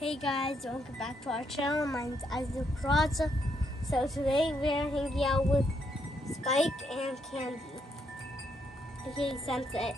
Hey guys, welcome back to our channel. My name's Isaac Raza. So today we're hanging out with Spike and Candy. He sent it.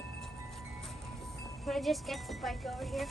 Can I just get Spike over here?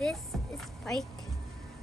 This is Spike.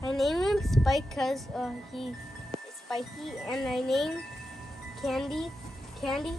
I named him Spike because uh, he is spiky, and I named Candy Candy.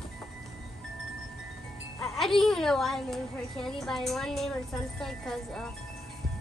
I, I didn't even know why I named her Candy, but I want to name her Sunset because uh,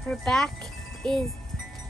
her back is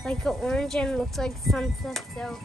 like an orange and looks like sunset. So